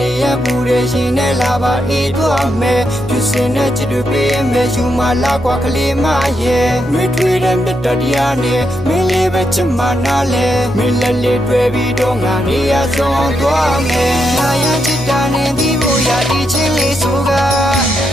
ရင်မနေရဘူးတဲ့ရှင်နဲ့လာပါအေးတော့မယ်ပြစင်တဲ့ချစ်တွေပေးမယ်ယူမလာကွာကလေးမရဲ့မွေထွေးတဲ့မြတ်တရားနဲ့မင်းလေးပဲချစ်မနာလဲမင်းလက်လေးတွေ့ပြီးတော့ငါနေရဆုံးသွားမယ်နာရချစ်တာနဲ့ဒီဖို့ရဒီချင်းလေးဆိုကက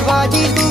ဘာကြီးသူကို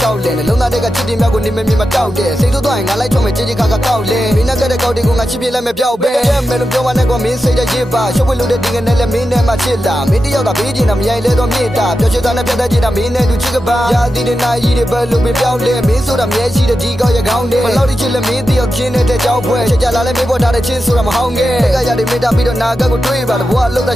ရင်ပြင်မှာရှောက်လဲနှလုံးသားတွေကချစ်တင်မြောက်ကိုနေမမြင်မတောက်တဲ့စိတ်ဆိုးသွားရင်ငါလိုက်ချုံမယ်ချစ်ချစ်ခါခါကောက်လဲမင်းနဲ့ကတဲ့ကောက်တွေကိုငါချစ်ပြလိုက်မယ်ပြောက်ပဲရဲမယ်လို့ပြောမှနဲ့ကွာမင်းစိတ်တဲ့ရစ်ပါရှုပ်ဝဲလို့တဲ့ဒီငနဲ့လည်းမင်းနဲ့မှချစ်လာမင်းတယောက်သာပေးချင်တာမရိုင်လဲတော့မြေတာပျော်ရွှင်သားနဲ့ပြတ်တဲ့ချင်တာမင်းနဲ့လူချစ်ကပါရာသီတဲ့နာရီတွေပဲလို့ပဲပြောက်လဲမင်းဆိုတာမြဲရှိတဲ့ဒီကောက်ရကောင်းတယ်ဘလို့ဒီချစ်လဲမင်းတယောက်ချင်းတဲ့ကြောက်ဖွဲချစ်ကြလာလဲမင်းပေါ်ထားတဲ့ချင်းဆိုတာမဟောင်းခဲ့ကရတဲ့မေတ္တာပြီးတော့နာကကိုတွေးပါတဘွားလောက်တာ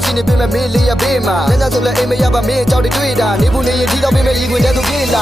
ရှိနေပြင်မဲ့မင်းလေးရပေးမှာလက်သက်ဆိုလဲအိမ်မရပါမင်းကြောက်တွေတွေးတာနေဘူးနေရင်ဒီတော့ပြင်မဲ့ရီခွင်တဲ့သူ